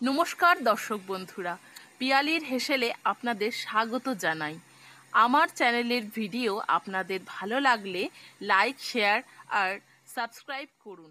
নমস্কার দর্শক বন্ধুরা। পিয়ালির হেসেলে আপনাদের স্বাগত জানাই। আমার চ্যানেলের ভিডিও আপনাদের ভালো লাগলে লাইক, শেয়ার আর সাবস্ক্রাইব করুন।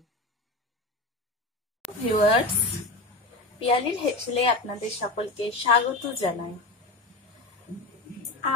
ভিউয়ার্স, পিয়ালির হেসেলে আপনাদের সকলকে স্বাগত জানাই।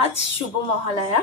আজ শুভ মহালয়া।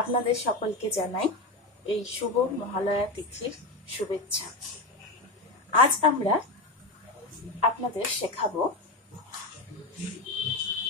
আপনাদের সকলকে জানাই এই শুভ মহালয়া তিথির শুভেচ্ছা। আজ আমরা আপনাদের শেখাবো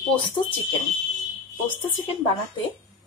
পোস্ত চিকেন। পোস্ত চিকেন বানাতে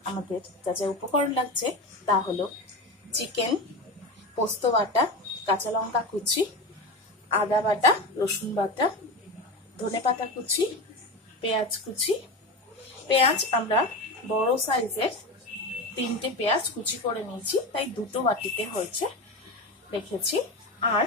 আমাদের যা যা উপকরণ লাগছে তা হলো চিকেন, পোস্ত বাটা, কাঁচা লঙ্কা কুচি, আদা বাটা, রসুন বাটা, ধনে পাতা কুচি, পেঁয়াজ কুচি। পেঁয়াজ আমরা বড় সাইজের তিনটে পেঁয়াজ কুচি করে নিয়েছি, তাই দুটো বাটিতে হয়েছে রেখেছি। আর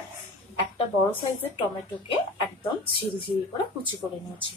একটা বড় সাইজের টমেটোকে একদম ঝিরিঝিরি করে কুচি করে নিয়েছি।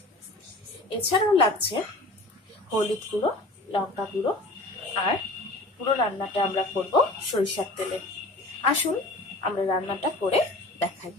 এছাড়াও লাগছে হলুদ গুঁড়ো, লঙ্কা গুঁড়ো আর পুরো রান্নাটা আমরা করব সরিষার তেলে। আসুন আমরা রান্নাটা করে দেখাই।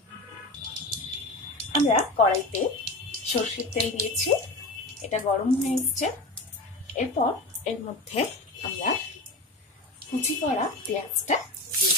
আমরা কড়াইতে সরষের তেল দিয়েছি, এটা গরম হয়ে এসছে। এরপর এর মধ্যে আমরা কুচি করা পেঁয়াজটা দিয়ে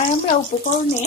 আর আমরা উপকরণে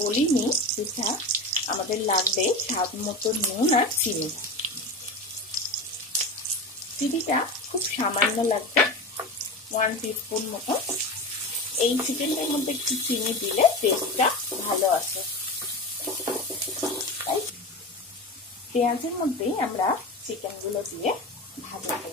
বলিনি যেটা আমাদের লাগবে স্বাদ মতো নুন আর চিনি। চিনিটা খুব সামান্য লাগবে ওয়ান টিস্পুন মতো। এই চিকেনটার মধ্যে একটু চিনি দিলে টেস্টটা ভালো আসে। তাই পেঁয়াজের মধ্যেই আমরা চিকেনগুলো দিয়ে ভাজাবো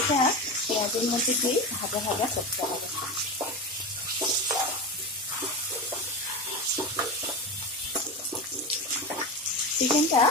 এটা পেঁয়াজের মধ্যে দিয়ে ভাজা ভাজা করতে হবে। চিকেনটা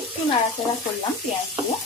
একটু নাড়াচাড়া করলাম পেঁয়াজ দিয়ে।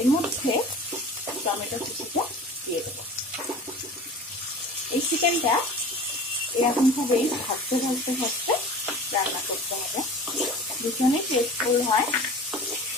এর মধ্যে টমেটো কুচিটা দিয়ে দেবো। এই চিকেনটা এরকম ভাবেই ভাজতে ভাজতে ভাজতে রান্না করতে হবে। ভীষণই টেস্টফুল হয়।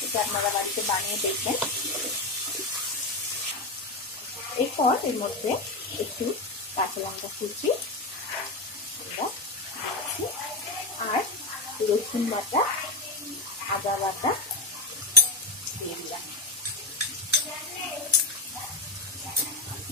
এটা আপনারা বাড়িতে বানিয়ে দেখবেন। এরপর এর মধ্যে একটু কাঁচা লঙ্কা কুচি আর রসুন বাটা আদা বাটা দিয়ে দিলাম।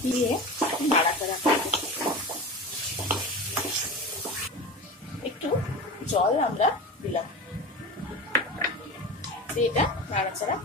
দিয়ে নাড়াচাড়া একটু জল আমরা দিলাম। এটা নাড়াচাড়া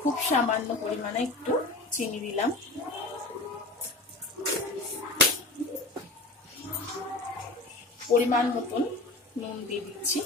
খুব সামান্য পরিমাণে একটু চিনি দিলাম। পরিমাণ মতন নুন দিয়ে দিচ্ছি।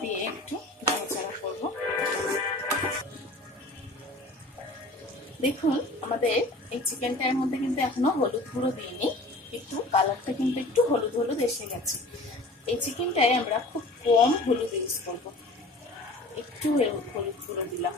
দিয়ে একটু নাড়াচাড়া করব। দেখুন, আমাদের এই চিকেনটার মধ্যে কিন্তু এখনও হলুদ গুঁড়ো দিইনি। একটু কালারটা কিন্তু একটু হলুদ হলুদ এসে গেছে। এই চিকেনটায় আমরা খুব কম হলুদ ইউজ করব। একটু হলুদ গুঁড়ো দিলাম।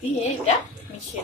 দিয়ে এটা মিশিয়ে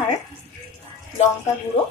আর লঙ্কা গুঁড়ো,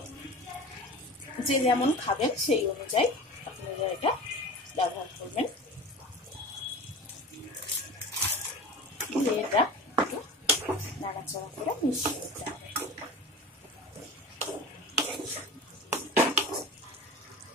যে যেমন খাবেন সেই অনুযায়ী আপনারা এটা ব্যবহার করবেন। এটা একটু নাড়াচাড়া করে মিশিয়ে দিতে হবে।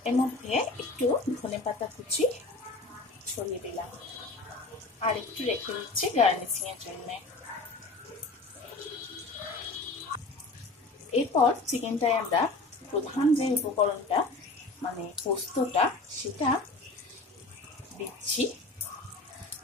এর মধ্যে একটু ধনে পাতা কুচি ছড়িয়ে দিলাম। আর একটু রেখে দিচ্ছি গার্নিশিং এর জন্য। এরপর চিকেনটায় আমরা প্রধান যে উপকরণটা মানে পোস্তটা, সেটা দিচ্ছি।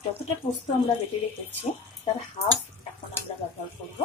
যতটা পোস্ত আমরা বেটে রেখেছি, তার হাফ এখন আমরা ব্যবহার করব।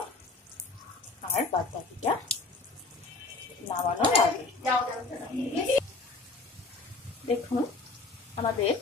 আর বাদ বাকিটা নামানোর দেখুন, আমাদের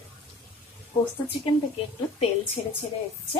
পোস্ত চিকেন থেকে একটু তেল ছেড়ে ছেড়ে এসছে।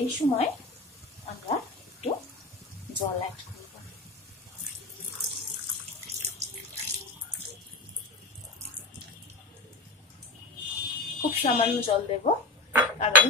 এই সময় আমরা একটু জল অ্যাড সামান্য জল দেব, কারণ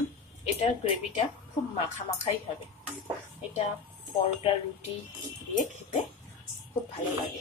এটার গ্রেভিটা খুব মাখা মাখাই হবে। এটা পরোটা, রুটি দিয়ে খেতে খুব ভালো লাগে।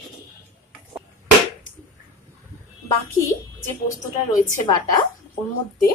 বাকি যে পোস্তটা রয়েছে বাটা, ওর মধ্যে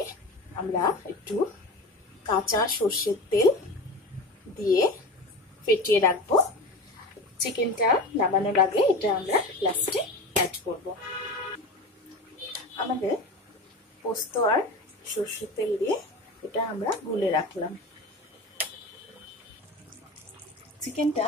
আমরা একটু কাঁচা সর্ষের তেল দিয়ে ফেটিয়ে রাখব। চিকেনটা নামানোর আগে এটা আমরা লাস্টে অ্যাড করব। আমাদের পোস্ত আর সর্ষের তেল দিয়ে এটা আমরা গুলে রাখলাম। চিকেনটা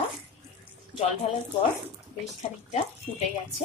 জল ঢালার পর বেশ খানিকটা ফুটে গেছে।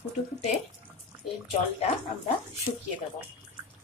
ফুটে ফুটে এর জলটা আমরা শুকিয়ে দেব।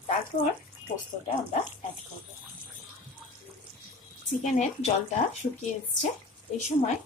তারপর পোস্তটা আমরা অ্যাড করব। চিকেনের জলটা শুকিয়ে এসছে। এই সময়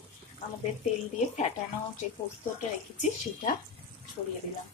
আমাদের তেল দিয়ে ফ্যাটানো যে পোস্তটা রেখেছি, সেটা ছড়িয়ে দিলাম।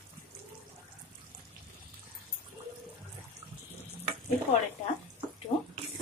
এরপর এটা একটু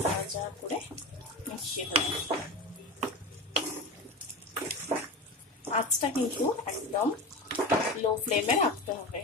ভাজা করে মিশিয়ে দেবো। আঁচটা কিন্তু একদম লো ফ্লেমে রাখতে হবে।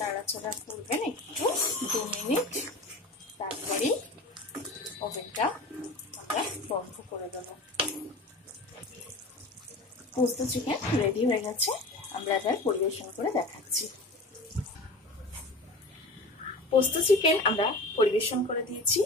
নাড়াচাড়া করবেন, একটু দু মিনিট, তারপরেই ওভেনটা আমরা বন্ধ করে দেবো। পোস্ত চিকেন রেডি হয়ে গেছে, আমরা এবার পরিবেশন করে দেখাচ্ছি। পোস্ত চিকেন আমরা পরিবেশন করে দিয়েছি।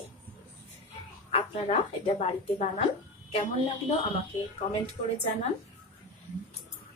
আপনারা এটা বাড়িতে বানান। কেমন লাগল আমাকে কমেন্ট করে জানান।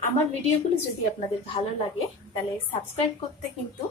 আমার ভিডিওগুলো যদি আপনাদের ভালো লাগে, তাহলে সাবস্ক্রাইব করতে কিন্তু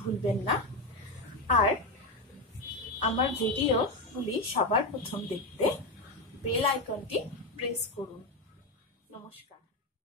ভুলবেন না। আর আমার ভিডিওগুলি সবার প্রথম দেখতে বেল আইকনটি প্রেস করুন। নমস্কার।